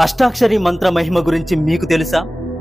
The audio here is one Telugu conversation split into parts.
అష్టాక్షరి మంత్ర మహిమ గురించి మీకు తెలుసా?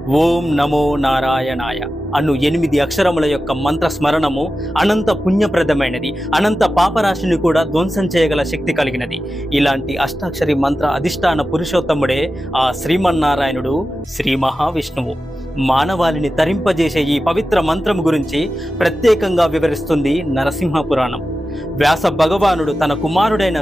ఓం నమో నారాయణాయ. అను ఎనిమిది అక్షరముల యొక్క మంత్ర స్మరణము అనంత పుణ్యప్రదమైనది. అనంత పాపరాశిని కూడా ధ్వంసం చేయగల శక్తి కలిగినది. ఇలాంటి అష్టాక్షరి మంత్ర అధిష్టాన పురుషోత్తముడే ఆ శ్రీమన్నారాయణుడు శ్రీ మహావిష్ణువు. మానవాళిని తరింపజేసే ఈ పవిత్ర మంత్రం గురించి ప్రత్యేకంగా వివరిస్తుంది నరసింహ పురాణం వ్యాస భగవానుడు తన కుమారుడైన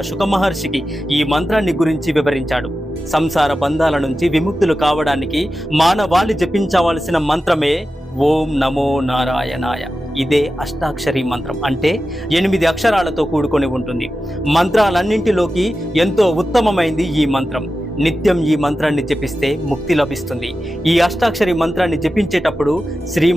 శుకమహర్షికి ఈ మంత్రాన్ని గురించి వివరించాడు. సంసార బంధాల నుంచి విముక్తులు కావడానికి మానవాళి జపించవలసిన మంత్రమే ఓం నమో నారాయణాయ. ఇదే అష్టాక్షరి మంత్రం. అంటే ఎనిమిది అక్షరాలతో కూడుకొని ఉంటుంది. మంత్రాలన్నింటిలోకి ఎంతో ఉత్తమమైంది ఈ మంత్రం. నిత్యం ఈ మంత్రాన్ని జపిస్తే ముక్తి లభిస్తుంది. ఈ అష్టాక్షరి మంత్రాన్ని జపించేటప్పుడు శ్రీ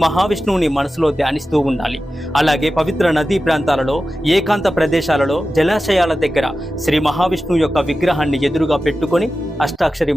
మహావిష్ణువుని మనసులో ధ్యానిస్తూ ఉండాలి. అలాగే పవిత్ర నదీ ప్రాంతాలలో ఏకాంత ప్రదేశాలలో జలాశయాల దగ్గర శ్రీ మహావిష్ణువు యొక్క విగ్రహాన్ని ఎదురుగా పెట్టుకొని అష్టాక్షరి